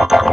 next to.